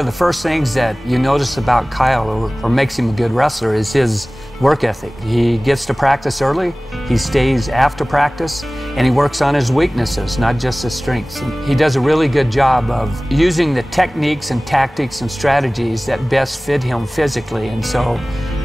of the first things that you notice about Kyle or, or, makes him a good wrestler is his work ethic. He gets to practice early, he stays after practice, and he works on his weaknesses, not just his strengths. He does a really good job of using the techniques and tactics and strategies that best fit him physically, and so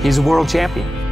he's a world champion.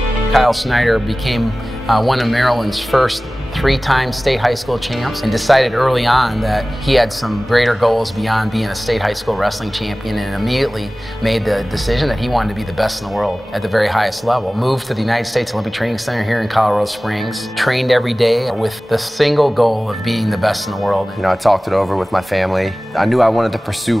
Kyle Snyder became uh, one of Maryland's first three-time state high school champs and decided early on that he had some greater goals beyond being a state high school wrestling champion and immediately made the decision that he wanted to be the best in the world at the very highest level. Moved to the United States Olympic Training Center here in Colorado Springs, trained every day with the single goal of being the best in the world. You know, I talked it over with my family. I knew I wanted to pursue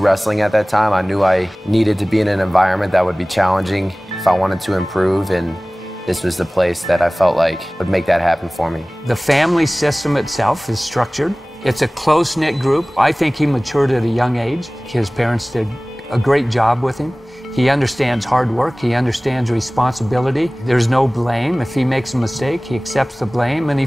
wrestling at that time. I knew I needed to be in an environment that would be challenging if I wanted to improve and this was the place that I felt like would make that happen for me. The family system itself is structured. It's a close knit group. I think he matured at a young age. His parents did a great job with him. He understands hard work, he understands responsibility. There's no blame. If he makes a mistake, he accepts the blame and he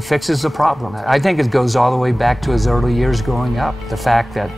fixes the problem. I think it goes all the way back to his early years growing up. The fact that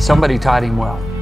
somebody taught him well.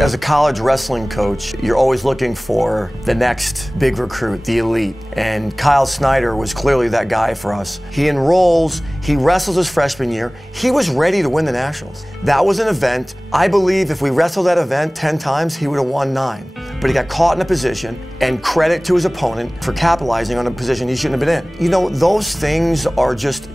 As a college wrestling coach, you're always looking for the next big recruit, the elite. And Kyle Snyder was clearly that guy for us. He enrolls, he wrestles his freshman year. He was ready to win the Nationals. That was an event. I believe if we wrestled that event 10 times, he would have won nine. But he got caught in a position, and credit to his opponent for capitalizing on a position he shouldn't have been in. You know, those things are just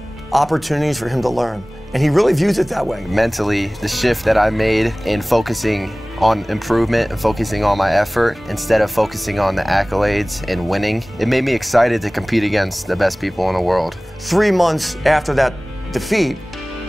opportunities for him to learn. And he really views it that way. Mentally, the shift that I made in focusing on improvement and focusing on my effort instead of focusing on the accolades and winning, it made me excited to compete against the best people in the world. Three months after that defeat,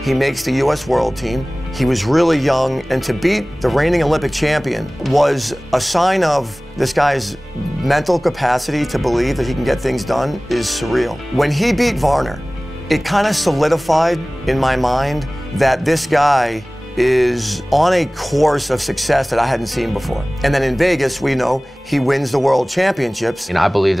he makes the U.S. World Team. He was really young, and to beat the reigning Olympic champion was a sign of this guy's mental capacity to believe that he can get things done is surreal. When he beat Varner, it kind of solidified in my mind that this guy is on a course of success that I hadn't seen before. And then in Vegas, we know he wins the world championships. You know, I believed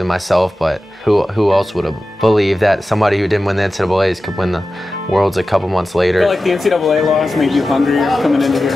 in myself, but who, who else would have believed that somebody who didn't win the NCAAs could win the Worlds a couple months later? I feel like the NCAA loss made you hungrier coming into here?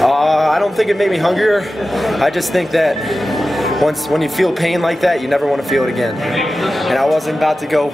Uh, I don't think it made me hungrier. I just think that once when you feel pain like that, you never want to feel it again. And I wasn't about to go.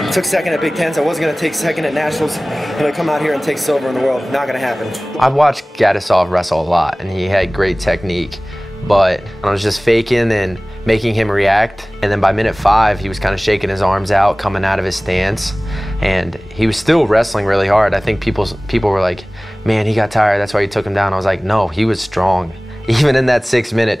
Took second at Big Tens. I wasn't going to take second at Nationals. To come out here and take silver in the world. Not going to happen. I've watched Gadisov wrestle a lot, and he had great technique. But I was just faking and making him react. And then by minute five, he was kind of shaking his arms out, coming out of his stance. And he was still wrestling really hard. I think people, people were like, man, he got tired. That's why you took him down. I was like, no, he was strong. Even in that six minute,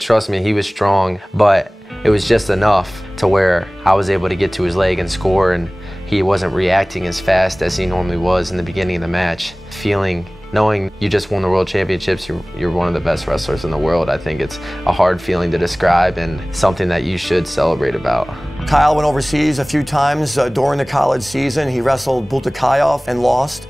trust me, he was strong. But it was just enough to where I was able to get to his leg and score. And he wasn't reacting as fast as he normally was in the beginning of the match. Feeling knowing you just won the world championships, you're, you're one of the best wrestlers in the world. I think it's a hard feeling to describe and something that you should celebrate about. Kyle went overseas a few times uh, during the college season. He wrestled Boltukaev and lost.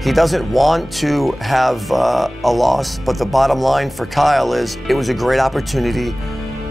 He doesn't want to have uh, a loss, but the bottom line for Kyle is it was a great opportunity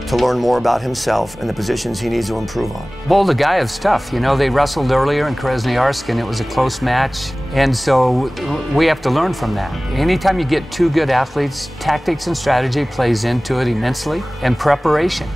to learn more about himself and the positions he needs to improve on. Boltukaev's stuff. You know, they wrestled earlier in Krasnoyarsk and it was a close match. And so we have to learn from that. Anytime you get two good athletes, tactics and strategy plays into it immensely and preparation.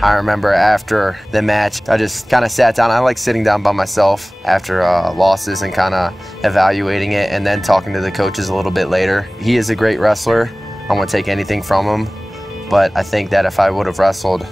I remember after the match, I just kind of sat down. I like sitting down by myself after uh, losses and kind of evaluating it and then talking to the coaches a little bit later. He is a great wrestler. I won't take anything from him. But I think that if I would have wrestled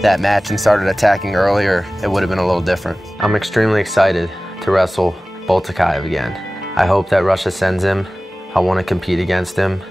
that match and started attacking earlier, it would have been a little different. I'm extremely excited to wrestle Boltukaev again. I hope that Russia sends him. I want to compete against him.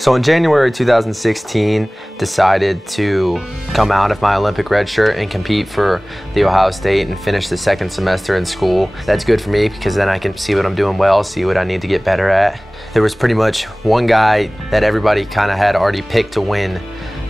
So in January 2016, decided to come out of my Olympic red shirt and compete for the Ohio State and finish the second semester in school. That's good for me because then I can see what I'm doing well, see what I need to get better at. There was pretty much one guy that everybody kind of had already picked to win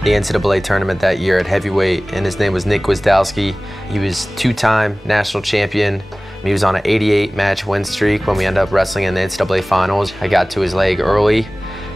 the NCAA tournament that year at heavyweight, and his name was Nick Gwiazdowski. He was two-time national champion. He was on an 88 match win streak when we ended up wrestling in the NCAA finals. I got to his leg early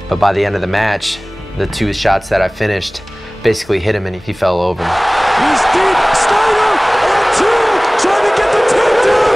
but by the end of the match, the two shots that I finished basically hit him and he fell over. He's deep. Snyder on two, trying to get the takedown.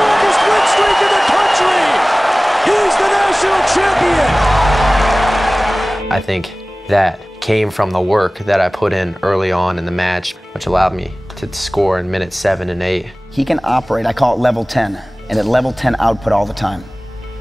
Longest win streak in the country. He's the national champion. I think that came from the work that I put in early on in the match, which allowed me to score in minutes seven and eight. He can operate, I call it level 10 and at level 10 output all the time.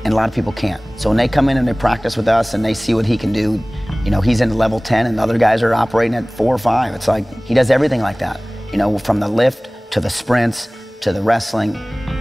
And a lot of people can't. So when they come in and they practice with us and they see what he can do, you know, he's in level 10 and the other guys are operating at four or five. It's like he does everything like that. You know, from the lift to the sprints to the wrestling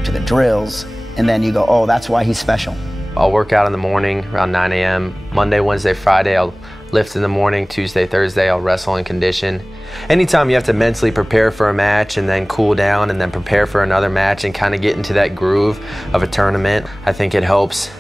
to the drills. And then you go, oh, that's why he's special. I'll work out in the morning around 9 a.m. Monday, Wednesday, Friday, I'll lift in the morning. Tuesday, Thursday, I'll wrestle and condition. Anytime you have to mentally prepare for a match and then cool down and then prepare for another match and kind of get into that groove of a tournament, I think it helps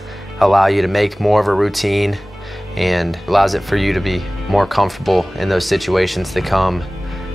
allow you to make more of a routine and allows it for you to be more comfortable in those situations that come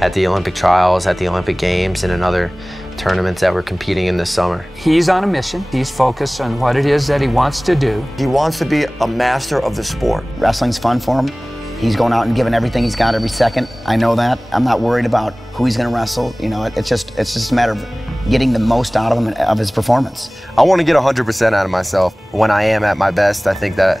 at the Olympic trials, at the Olympic Games, and in other tournaments that we're competing in this summer. He's on a mission. He's focused on what it is that he wants to do. He wants to be a master of the sport. Wrestling's fun for him. He's going out and giving everything he's got every second. I know that. I'm not worried about who he's going to wrestle. You know, it's just it's just a matter of getting the most out of him of his performance. I want to get 100% out of myself. When I am at my best, I think that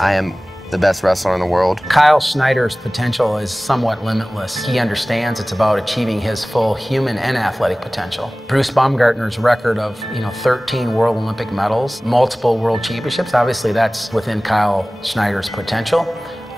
I am the best wrestler in the world. Kyle Snyder's potential is somewhat limitless. He understands it's about achieving his full human and athletic potential. Bruce Baumgartner's record of, you know, 13 World Olympic medals, multiple World Championships, obviously that's within Kyle Snyder's potential.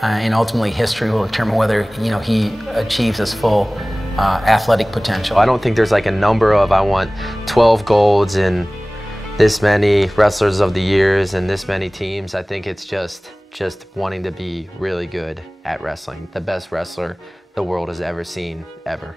Uh, and ultimately history will determine whether, you know, he achieves his full uh, athletic potential. I don't think there's like a number of I want 12 golds and this many wrestlers of the years and this many teams. I think it's just just wanting to be really good at wrestling, the best wrestler the world has ever seen, ever.